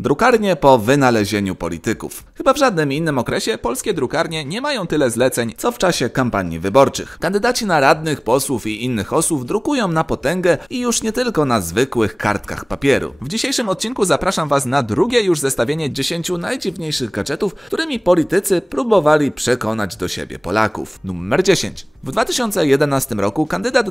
Drukarnie po wynalezieniu polityków. Chyba w żadnym innym okresie polskie drukarnie nie mają tyle zleceń, co w czasie kampanii wyborczych. Kandydaci na radnych, posłów i innych osób drukują na potęgę i już nie tylko na zwykłych kartkach papieru. W dzisiejszym odcinku zapraszam Was na drugie już zestawienie 10 najdziwniejszych gadżetów, którymi politycy próbowali przekonać do siebie Polaków. Numer 10. W 2011 roku kandydat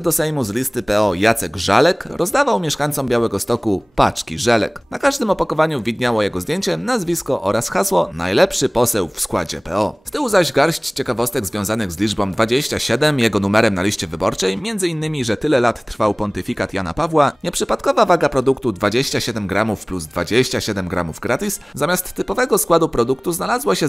do Sejmu z listy PO Jacek Żalek rozdawał mieszkańcom Białego Stoku paczki żelek. Na każdym opakowaniu widniało jego zdjęcie, nazwisko oraz hasło najlepszy poseł w składzie PO. Z tyłu zaś garść ciekawostek związanych z liczbą 27, jego numerem na liście wyborczej, między innymi, że tyle lat trwał pontyfikat Jana Pawła, nieprzypadkowa waga produktu 27 gramów plus 27 gramów gratis, zamiast typowego składu produktu znalazła się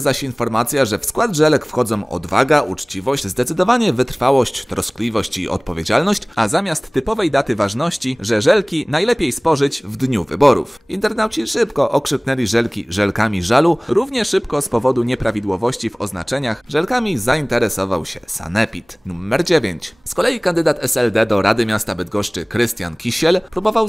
zaś informacja, że w skład żelek wchodzą odwaga, uczciwość, zdecydowanie wytrwałość, troskliwość i odpowiedzialność, a zamiast typowej daty ważności, że żelki najlepiej spożyć w dniu wyborów. Internauci szybko okrzyknęli żelki żelkami żalu, równie szybko z powodu nieprawidłowości w oznaczeniach żelkami zainteresował się Sanepid. Numer 9. Z kolei kandydat SLD do Rady Miasta Bydgoszczy Krystian Kisiel próbował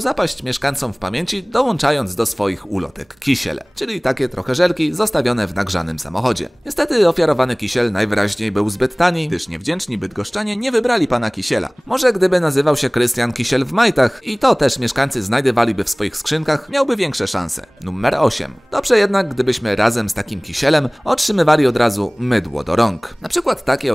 zapaść mieszkańcom w pamięci, dołączając do swoich ulotek kisiele, czyli takie trochę żelki zostawione w nagrzanym samochodzie. Niestety ofiarowany kisiel najwyraźniej był zbyt tani, gdyż niewdzięczni bydgoszczanie nie wybrali pana kisiela. Może gdyby nazywał się Krystian Kisiel w majtach i to też mieszkańcy znajdywaliby w swoich skrzynkach, miałby większe szanse. Numer 8. Dobrze jednak, gdybyśmy razem z takim kisielem otrzymywali od razu mydło do rąk. Na przykład takie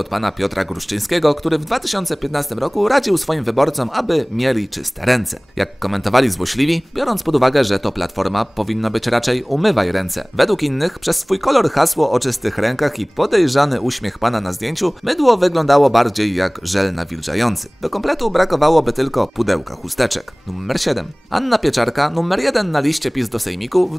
od pana Piotra Gruszczyńskiego, który w 2015 roku radził swoim wyborcom, aby mieli czyste ręce. Jak komentowali złośliwi, biorąc pod uwagę, że to platforma powinna być raczej umywaj ręce. Według innych, przez swój kolor hasło o czystych rękach i podejrzany uśmiech pana na zdjęciu, mydło wyglądało bardziej jak żel nawilżający. Do kompletu brakowałoby tylko pudełka chusteczek. Numer 7. Anna Pieczarka, numer 1 na liście PiS do Sejmiku, w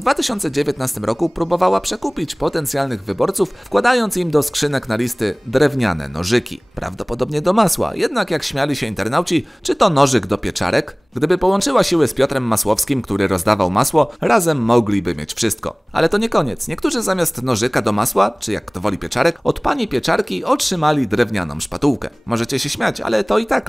2019 roku próbowała przekupić potencjalnych wyborców, wkładając im do skrzynek na listy drewniane nożyki. Prawdopodobnie do masła, jednak jak śmiali się internauci, czy to nożyk do pieczarek? Gdyby połączyła siły z Piotrem Masłowskim, który rozdawał masło, razem mogliby mieć wszystko. Ale to nie koniec. Niektórzy zamiast nożyka do masła, czy jak to woli pieczarek, od pani pieczarki otrzymali drewnianą szpatułkę. Możecie się śmiać, ale to i tak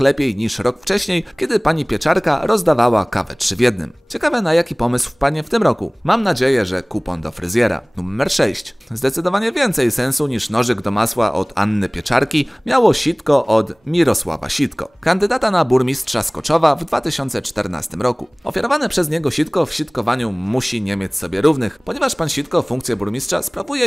lepiej niż rok wcześniej, kiedy pani pieczarka rozdawała kawę trzy w jednym. Ciekawe na jaki pomysł wpadnie w tym roku. Mam nadzieję, że kupon do fryzjera. Numer 6. Zdecydowanie więcej sensu niż nożyk do masła od Anny Pieczarki miało sitko od Mirosława Sitko, kandydata na burmistrza Skoczowa w 2014 roku. Ofiarowane przez niego sitko w sitkowaniu musi nie mieć sobie równych, ponieważ pan Sitko funkcję burmistrza sprawuje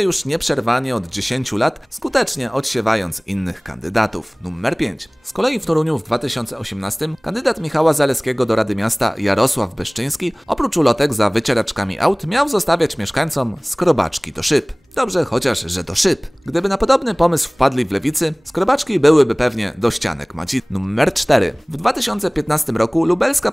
już nieprzerwanie od 10 lat, skutecznie odsiewając innych kandydatów. Numer 5. Z kolei w Toruniu w 2018 kandydat Michała Zaleskiego do Rady Miasta Jarosław Beszczyński oprócz ulotek za wycieraczkami aut miał zostawiać mieszkańcom skrobaczki do szyb. Dobrze chociaż, że do szyb. Gdyby na podobny pomysł wpadli w lewicy, skrobaczki byłyby pewnie do ścianek maci. Numer 4. W 2015 roku lubelska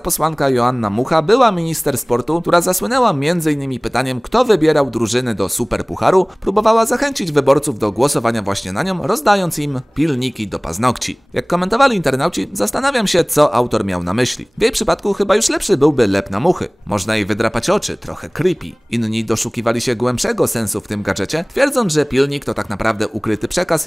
posłanka Joanna Mucha była minister sportu, która zasłynęła m.in. pytaniem, kto wybierał drużyny do Superpucharu, próbowała zachęcić wyborców do głosowania właśnie na nią, rozdając im pilniki do paznokci. Jak komentowali internauci, zastanawiam się, co autor miał na myśli. W jej przypadku chyba już lepszy byłby lep na muchy. Można jej wydrapać oczy, trochę creepy. Inni doszukiwali się głębszego sensu w tym gadżecie, twierdząc, że pilnik to tak naprawdę ukryty przekaz,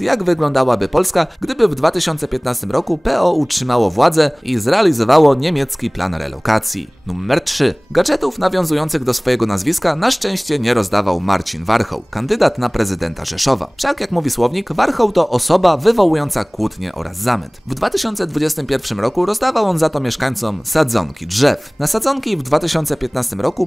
jak wyglądałaby Polska, gdyby w 2015 roku PO utrzymało władzę i zrealizowało niemiecki plan relokacji. Numer 3. Gadżetów nawiązujących do swojego nazwiska na szczęście nie rozdawał Marcin Warchoł, kandydat na prezydenta Rzeszowa. Wszak jak mówi słownik, Warchoł to osoba wywołująca kłótnie oraz zamęt. W 2021 roku rozdawał on za to mieszkańcom sadzonki drzew. Na sadzonki w 2015 roku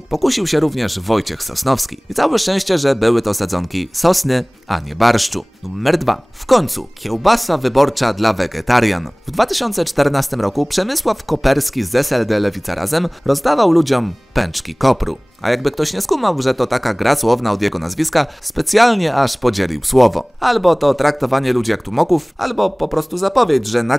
pokusił się również Wojciech Sosnowski. I całe szczęście, że były to sadzonki sosny, a nie barszczu. Numer 2. W końcu kiełbasa wyborcza dla wegetarian. W 2014 roku Przemysław Koperski z SLD Lewica Razem rozdawał ludziom pęczki kopru. A jakby ktoś nie skumał, że to taka gra słowna od jego nazwiska, specjalnie aż podzielił słowo. Albo to traktowanie ludzi jak tumoków, albo po prostu zapowiedź, że na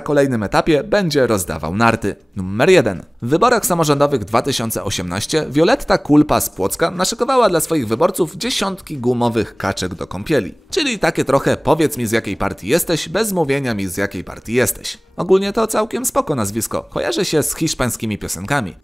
kolejnym etapie będzie rozdawał narty. Numer 1. W wyborach samorządowych 2018 Violetta Kulpa z Płocka naszykowała dla swoich wyborców dziesiątki gumowych kaczek do kąpieli. Czyli takie trochę powiedz mi z jakiej partii jesteś, bez mówienia mi z jakiej partii jesteś. Ogólnie to całkiem spoko nazwisko. Kojarzy się z hiszpańskimi piosenkami.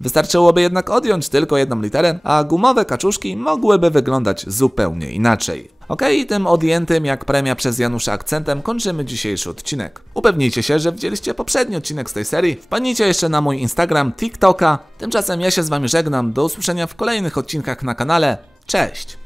Wystarczyłoby jednak odjąć tylko jedną literę, a gumowe kaczuszki mogłyby wyglądać zupełnie inaczej. Okej, i tym odjętym jak premia przez Janusza akcentem kończymy dzisiejszy odcinek. Upewnijcie się, że widzieliście poprzedni odcinek z tej serii. Wpadnijcie jeszcze na mój Instagram, TikToka. Tymczasem ja się z wami żegnam. Do usłyszenia w kolejnych odcinkach na kanale. Cześć!